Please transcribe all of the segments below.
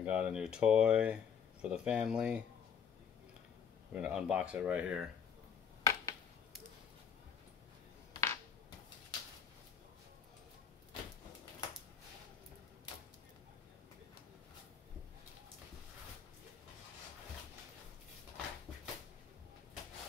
I got a new toy for the family. We're gonna unbox it right here.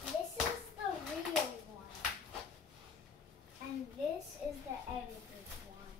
This is the real one. And this is the edited one.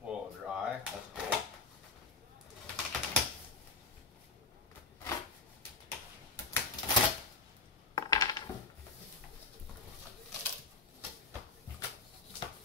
Whoa, dry. That's cool.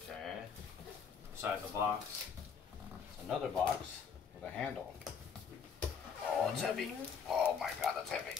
Okay. Inside the box, another box with a handle. Oh, it's heavy. Oh my god, that's heavy.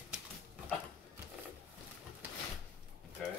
Okay.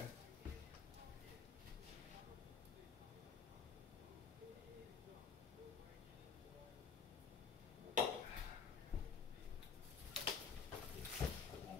Won't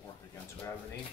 work against. Gravity.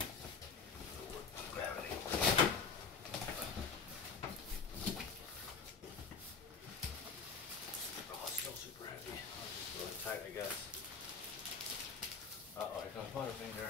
Oh, it's still super heavy. I'll just really tight, I guess. Uh oh, here comes Butterfinger.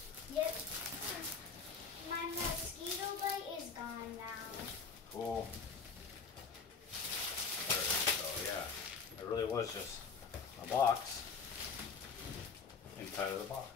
Yep. My mosquito bite is gone now. Cool. So yeah, it really was just a box inside of the box.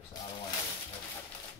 Just I don't want to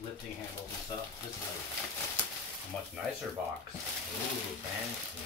lifting handles and stuff. This is a much nicer box. Ooh, fancy.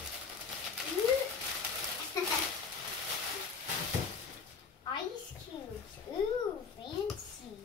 Ice cubes. Ooh, fancy.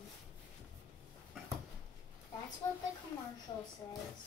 That's what the commercial says.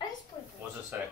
Iceberg. What's it say?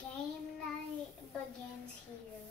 Game night begins here.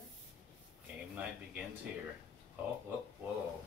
Game night begins here. Oh, whoa, whoa.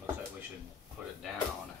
Looks like we should put it down.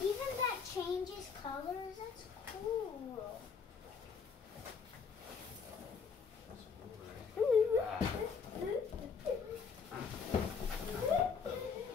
Even that changes colors. That's cool.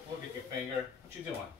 Look at your finger. What you doing?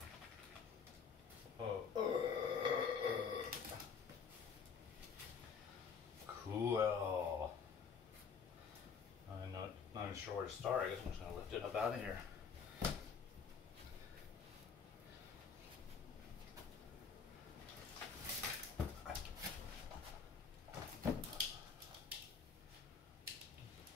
Oh. Cool. I'm not, not sure where to start. I guess I'm just gonna lift it up out of here.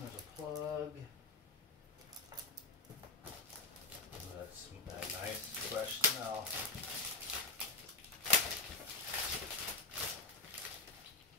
There's a plug. That's that nice fresh smell.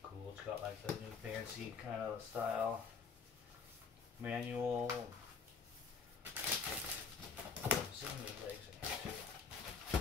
Cool, it's got like the new fancy kind of style manual. Some of the legs in here too.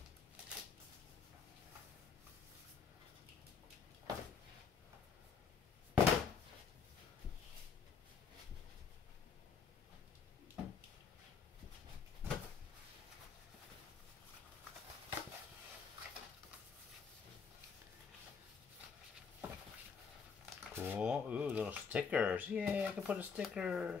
Cool. Ooh, little stickers. Yeah, I can put a sticker.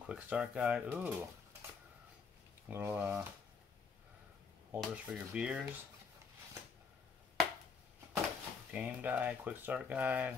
Quick start guide. Ooh. Little uh, holders for your beers. Game guide, quick start guide.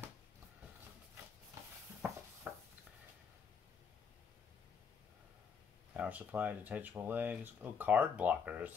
Power supply, detachable legs. Oh, card blockers.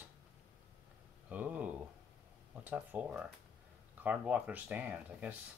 Ooh. What's that for? Card blocker stand. I guess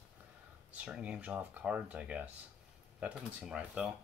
certain games you'll have cards, I guess. That doesn't seem right though.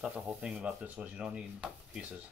Thought the whole thing about this was you don't need pieces.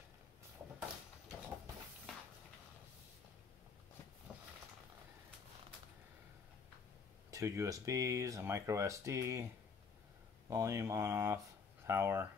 Two USBs, a micro SD, volume on off, power.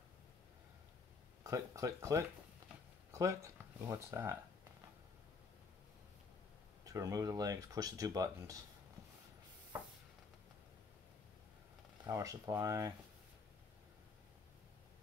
Click, click, click, click. Ooh, what's that? To remove the legs, push the two buttons. Power supply.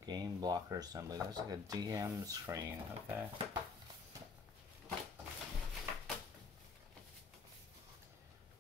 Game blocker assembly. That's like a DM screen. Okay.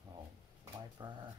Oh, wiper.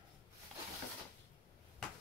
That's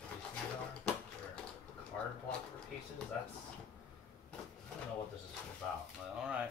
what these things are. They're card blocker pieces. That's I don't know what this is about, but all right.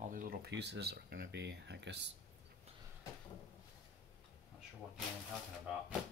All these little pieces are gonna be, I guess. Sure what game I'm talking about. Don't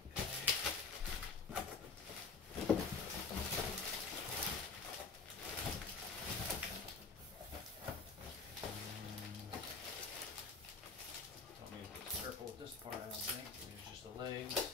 need to careful with this part, I don't think. It's just the legs.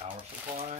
Power supply.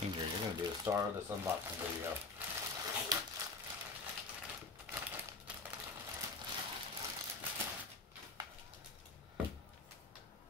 Finger, you're gonna be the star of this unboxing video.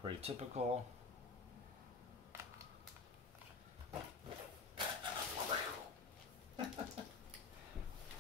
Pretty typical.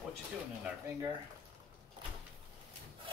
what you doing in there, finger? To.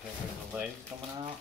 Okay, there's the legs coming out.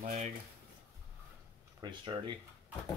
One leg, pretty sturdy. Fix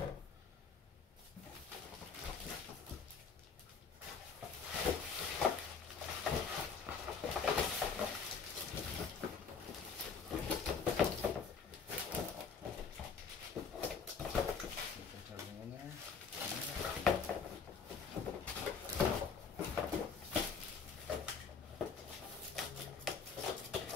everything in there.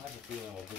I be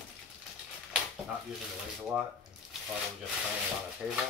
not using the legs a lot, probably just playing on a table.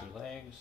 Two legs.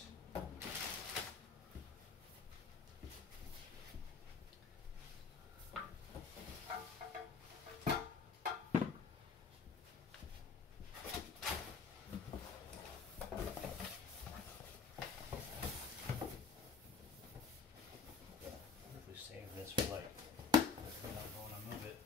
What if we save this for like, if we don't want to move it,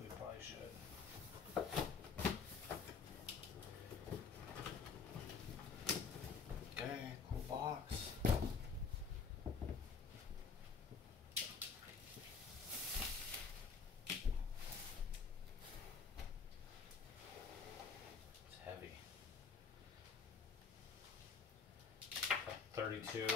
we probably should. Okay, cool box. It's heavy. 32 instead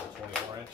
of 24 inch.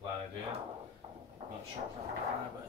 Glad I did. Not sure if I can try, but.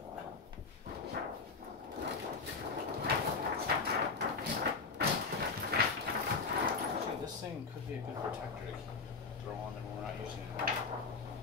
Actually, this thing could be a good protector to throw on when we're not using it.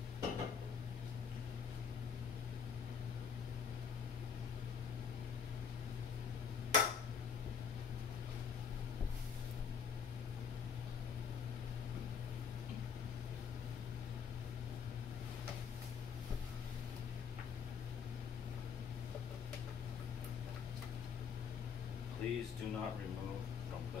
Please do not remove from the.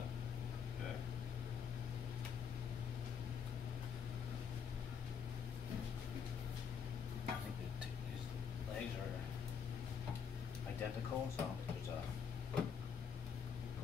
Okay. I think the t- these legs are identical, so I don't think there's a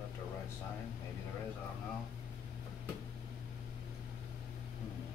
left or right side. Maybe there is, I don't know. Hmm.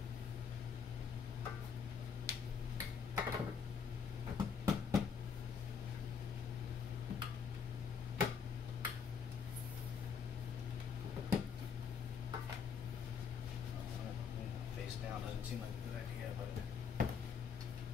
Uh, Face down doesn't seem like a good idea, but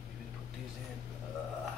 maybe to put these in. Uh,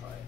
try it.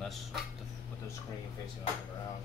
That's the, with the screen facing on the ground.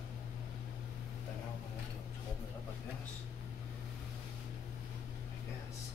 Then how am I gonna hold it up like this? I guess.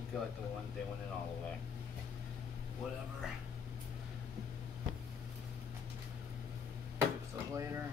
Doesn't feel like the one they went in all the way. Whatever. Those later.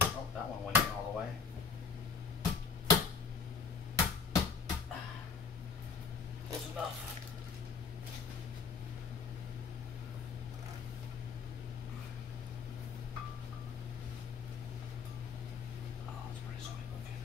Oh, that one went in all the way. Close enough. Oh, it's pretty sweet looking.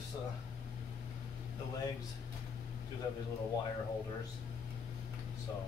Guess uh, the legs do have these little wire holders, so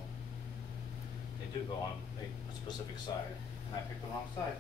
they do go on a, a specific side, and I picked the wrong side.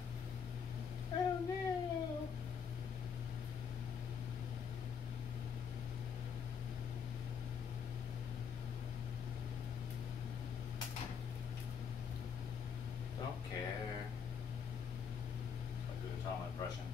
Oh no! Don't care. I'll do a Tom impression.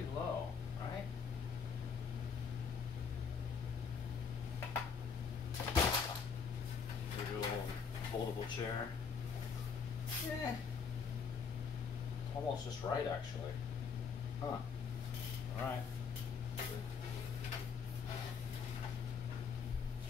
Pretty low, right? Your little foldable chair. Eh. Almost just right, actually. Huh. Alright. Let's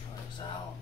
try this out.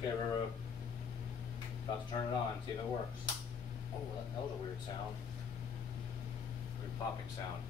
Okay, we're about to turn it on, see if it works. Oh, that, that was a weird sound. Weird popping sound.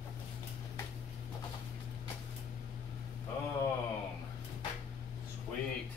Boom. Sweet.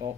Oh.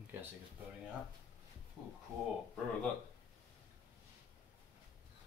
I'm guessing it's booting up. Ooh, cool. Brewer, look.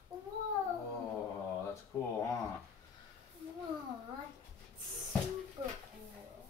Whoa. Oh, that's cool, huh? Whoa, that's super cool.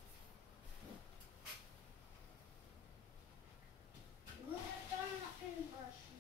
Look at that impression.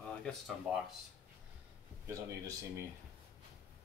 Well, I guess it's unboxed. You guys don't need to see me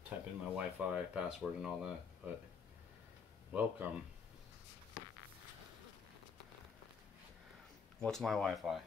type in my Wi-Fi password and all that, but welcome. What's my Wi-Fi?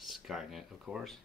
Skynet, of course.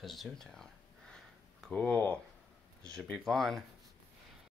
Kazoo Tower. Cool. This should be fun.